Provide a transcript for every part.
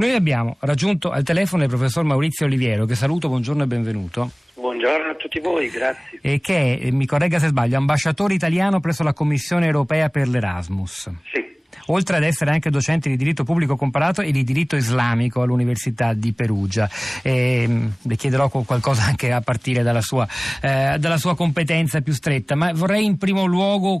Noi abbiamo raggiunto al telefono il professor Maurizio Oliviero, che saluto, buongiorno e benvenuto. Buongiorno a tutti voi, grazie. E che è, mi corregga se sbaglio, ambasciatore italiano presso la Commissione europea per l'Erasmus. Sì oltre ad essere anche docente di diritto pubblico comparato e di diritto islamico all'Università di Perugia. E, mm, le chiederò qualcosa anche a partire dalla sua, eh, dalla sua competenza più stretta, ma vorrei in primo luogo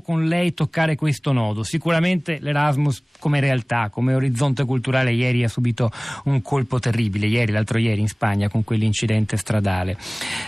con lei toccare questo nodo. Sicuramente l'Erasmus come realtà, come orizzonte culturale, ieri ha subito un colpo terribile, ieri, l'altro ieri in Spagna con quell'incidente stradale.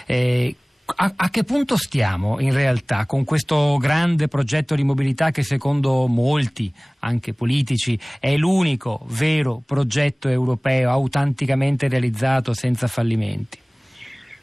Eh, a, a, che punto stiamo in realtà con questo grande progetto di mobilità che secondo molti, anche politici, è l'unico vero progetto europeo autenticamente realizzato senza fallimenti?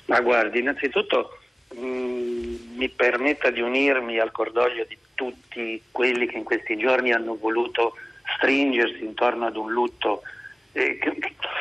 Ma guardi, innanzitutto mh, mm, mi permetta di unirmi al cordoglio di tutti quelli che in questi giorni hanno voluto stringersi intorno ad un lutto eh, che,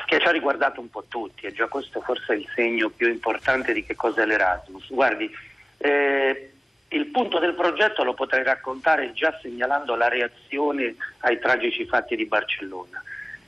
che, ci ha riguardato un po' tutti, e già questo forse è il segno più importante di che cos'è l'Erasmus. Guardi, eh, il punto del progetto lo potrei raccontare già segnalando la reazione ai tragici fatti di Barcellona.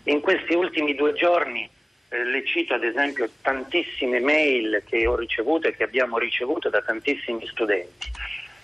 In questi ultimi due giorni eh, le cito ad esempio tantissime mail che ho ricevuto e che abbiamo ricevuto da tantissimi studenti.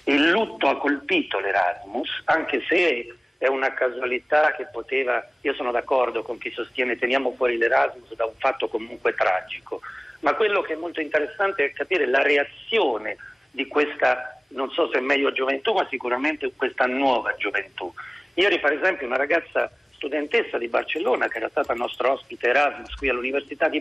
Il lutto ha colpito l'Erasmus, anche se è una casualità che poteva, io sono d'accordo con chi sostiene teniamo fuori l'Erasmus da un fatto comunque tragico, ma quello che è molto interessante è capire la reazione di questa, non so se è meglio gioventù, ma sicuramente questa nuova gioventù. Ieri per esempio una ragazza studentessa di Barcellona che era stata nostra ospite Erasmus qui all'Università di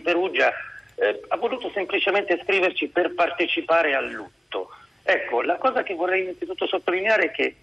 Perugia eh, ha voluto semplicemente scriverci per partecipare al lutto. Ecco, la cosa che vorrei innanzitutto sottolineare è che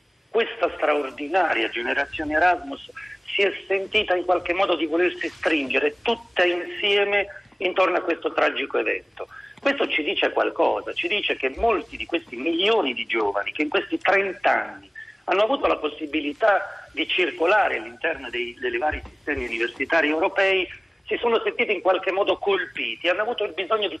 questa straordinaria generazione Erasmus si è sentita in qualche modo di volersi stringere tutta insieme intorno a questo tragico evento. Questo ci dice qualcosa, ci dice che molti di questi milioni di giovani che in questi 30 anni hanno avuto la possibilità di circolare all'interno dei, dei vari sistemi universitari europei si sono sentiti in qualche modo colpiti, hanno avuto il bisogno di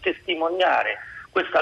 testimoniare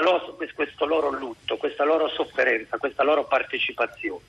loro, questo loro lutto, questa loro sofferenza, questa loro partecipazione.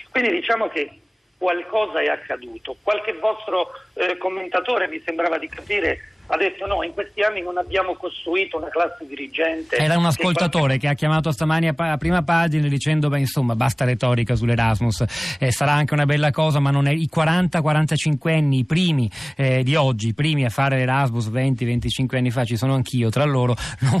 Quindi diciamo che qualcosa è accaduto. Qualche vostro eh, commentatore mi sembrava di capire ha detto no, in questi anni non abbiamo costruito una classe dirigente. Era un ascoltatore che, qualche... che ha chiamato stamani a, a, prima pagina dicendo beh insomma basta retorica sull'Erasmus, eh, sarà anche una bella cosa ma non è i 40-45 anni, i primi eh, di oggi, i primi a fare l'Erasmus 20-25 anni fa, ci sono anch'io tra loro, non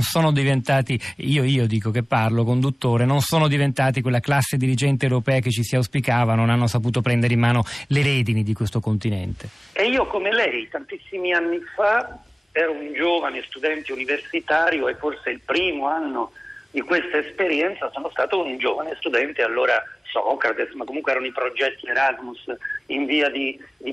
sono diventati, io, io dico che parlo, conduttore, non sono diventati quella classe dirigente europea che ci si auspicava, non hanno saputo prendere in mano le redini di questo continente. E io come lei, tantissimi anni fa ero un giovane studente universitario e forse il primo anno di questa esperienza sono stato un giovane studente, allora Socrates, ma comunque erano i progetti Erasmus in via di, di,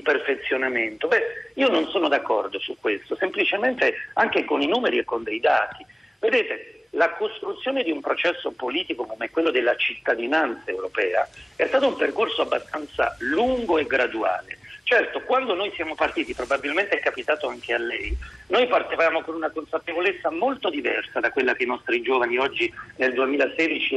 perfezionamento. Beh, io non sono d'accordo su questo, semplicemente anche con i numeri e con dei dati. Vedete, la costruzione di un processo politico come quello della cittadinanza europea è stato un percorso abbastanza lungo e graduale. Certo, quando noi siamo partiti, probabilmente è capitato anche a lei, noi partivamo con una consapevolezza molto diversa da quella che i nostri giovani oggi nel 2016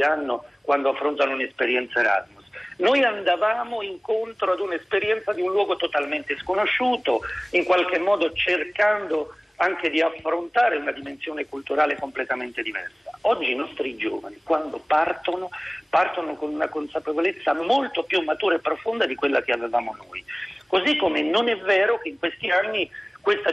hanno quando affrontano un'esperienza Erasmus. Noi andavamo incontro ad un'esperienza di un luogo totalmente sconosciuto, in qualche modo cercando anche di affrontare una dimensione culturale completamente diversa. Oggi i nostri giovani, quando partono, partono con una consapevolezza molto più matura e profonda di quella che avevamo noi. Così come non è vero che in questi anni questa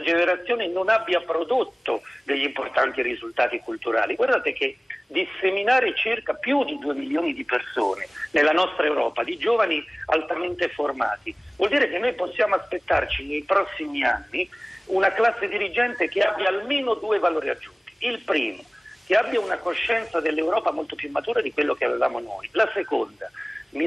generazione non abbia prodotto degli importanti risultati culturali. Guardate che disseminare circa più di 2 milioni di persone nella nostra Europa, di giovani altamente formati, vuol dire che noi possiamo aspettarci nei prossimi anni una classe dirigente che abbia almeno due valori aggiunti. Il primo, che abbia una coscienza dell'Europa molto più matura di quello che avevamo noi. La seconda, mi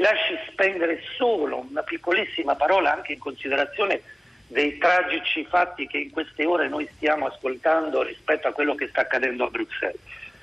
lasci spendere solo una piccolissima parola anche in considerazione dei tragici fatti che in queste ore noi stiamo ascoltando rispetto a quello che sta accadendo a Bruxelles.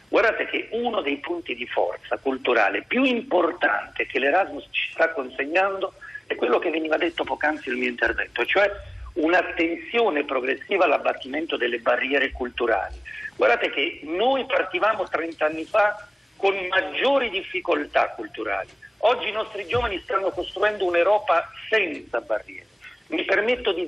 Guardate che uno dei punti di forza culturale più importante che l'Erasmus ci sta consegnando è quello che veniva detto poc'anzi nel mio intervento, cioè un'attenzione progressiva all'abbattimento delle barriere culturali. Guardate che noi partivamo 30 anni fa con maggiori difficoltà culturali. Oggi i nostri giovani stanno costruendo un'Europa senza barriere. Mi permetto di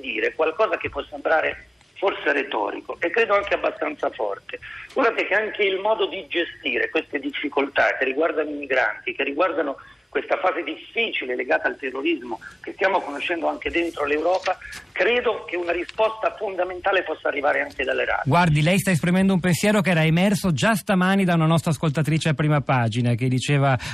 dire qualcosa che può sembrare forse retorico e credo anche abbastanza forte. Guardate che anche il modo di gestire queste difficoltà che riguardano i migranti, che riguardano questa fase difficile legata al terrorismo che stiamo conoscendo anche dentro l'Europa, credo che una risposta fondamentale possa arrivare anche dalle radio. Guardi, lei sta esprimendo un pensiero che era emerso già stamani da una nostra ascoltatrice a prima pagina che diceva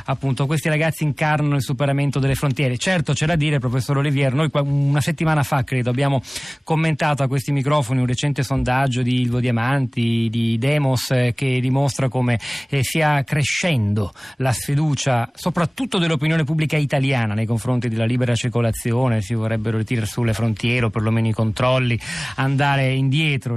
appunto questi ragazzi incarnano il superamento delle frontiere. Certo, c'è da dire, professor Olivier, noi una settimana fa credo abbiamo commentato a questi microfoni un recente sondaggio di Ilvo Diamanti, di Demos, eh, che dimostra come eh, stia crescendo la sfiducia soprattutto dell'opinione pubblica italiana nei confronti della libera circolazione, si vorrebbero ritirare sulle frontiere o perlomeno i controlli, andare indietro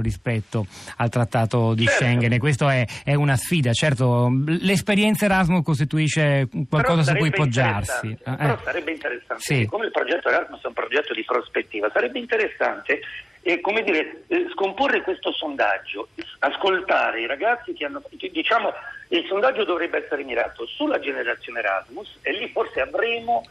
rispetto al trattato di certo. Schengen e questa è, è, una sfida. Certo, l'esperienza Erasmus costituisce qualcosa su cui poggiarsi. Eh. Però sarebbe interessante, sì. come il progetto Erasmus è un progetto di prospettiva, sarebbe interessante e come dire, eh, scomporre questo sondaggio, ascoltare i ragazzi che hanno, diciamo, il sondaggio dovrebbe essere mirato sulla generazione Erasmus e lì forse avremo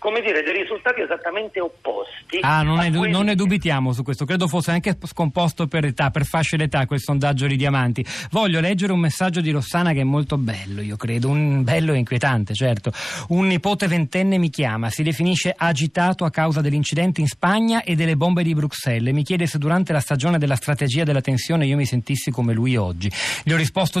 come dire, dei risultati esattamente opposti. Ah, non, ne, quelli... non ne dubitiamo su questo, credo fosse anche scomposto per età, per fasce d'età quel sondaggio di diamanti. Voglio leggere un messaggio di Rossana che è molto bello, io credo, un bello e inquietante, certo. Un nipote ventenne mi chiama, si definisce agitato a causa dell'incidente in Spagna e delle bombe di Bruxelles. Mi chiede se durante la stagione della strategia della tensione io mi sentissi come lui oggi. Gli ho risposto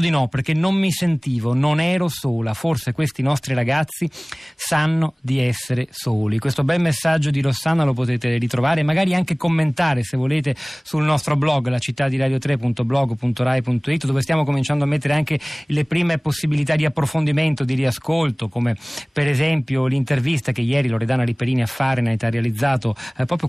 di no, perché non mi sentivo, non ero sola. Forse questi nostri ragazzi sanno di essere soli. Questo bel messaggio di Rossana lo potete ritrovare e magari anche commentare se volete sul nostro blog, la città di radio3.blog.rai.it dove stiamo cominciando a mettere anche le prime possibilità di approfondimento, di riascolto, come per esempio l'intervista che ieri Loredana Riperini a Fahrenheit ha realizzato eh, proprio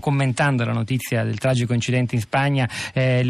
commentando la notizia del tragico incidente in Spagna, eh,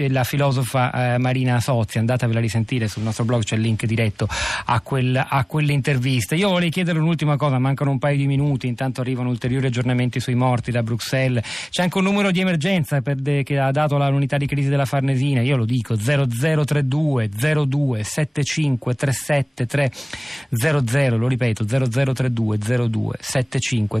la filosofa eh, Marina Sozzi, andatevela a risentire sul nostro blog, c'è il link diretto a, quel, a quell'intervista. Io vorrei chiedere un'ultima cosa, mancano un paio di minuti minuti, intanto arrivano ulteriori aggiornamenti sui morti da Bruxelles. C'è anche un numero di emergenza de, che ha dato l'unità di crisi della Farnesina, io lo dico, 0032 02 75 37 300, lo ripeto, 0032 02 75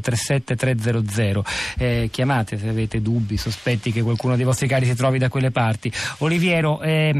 37 300. Eh, chiamate se avete dubbi, sospetti che qualcuno dei vostri cari si trovi da quelle parti. Oliviero, eh,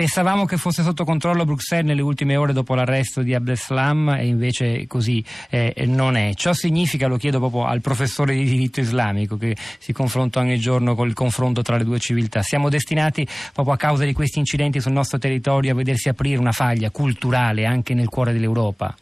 Pensavamo che fosse sotto controllo Bruxelles nelle ultime ore dopo l'arresto di Abdeslam e invece così eh, non è. Ciò significa, lo chiedo proprio al professore di diritto islamico che si confronta ogni giorno con il confronto tra le due civiltà, siamo destinati proprio a causa di questi incidenti sul nostro territorio a vedersi aprire una faglia culturale anche nel cuore dell'Europa?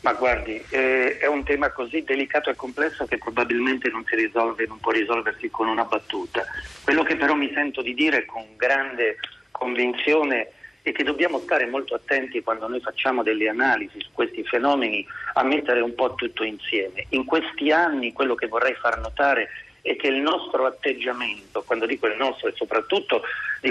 Ma guardi, eh, è un tema così delicato e complesso che probabilmente non si risolve, non può risolversi con una battuta. Quello che però mi sento di dire con grande convinzione è che dobbiamo stare molto attenti quando noi facciamo delle analisi su questi fenomeni a mettere un po' tutto insieme. In questi anni quello che vorrei far notare è che il nostro atteggiamento, quando dico il nostro e soprattutto di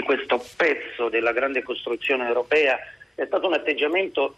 questo pezzo della grande costruzione europea, è stato un atteggiamento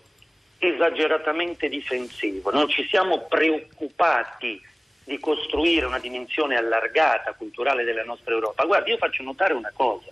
esageratamente difensivo. Non ci siamo preoccupati di costruire una dimensione allargata culturale della nostra Europa. Guardi, io faccio notare una cosa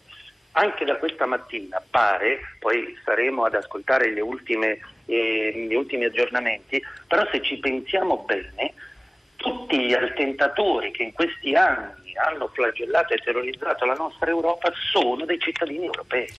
anche da questa mattina pare, poi saremo ad ascoltare ultime, eh, gli ultimi aggiornamenti, però se ci pensiamo bene, tutti gli attentatori che in questi anni hanno flagellato e terrorizzato la nostra Europa sono dei cittadini europei.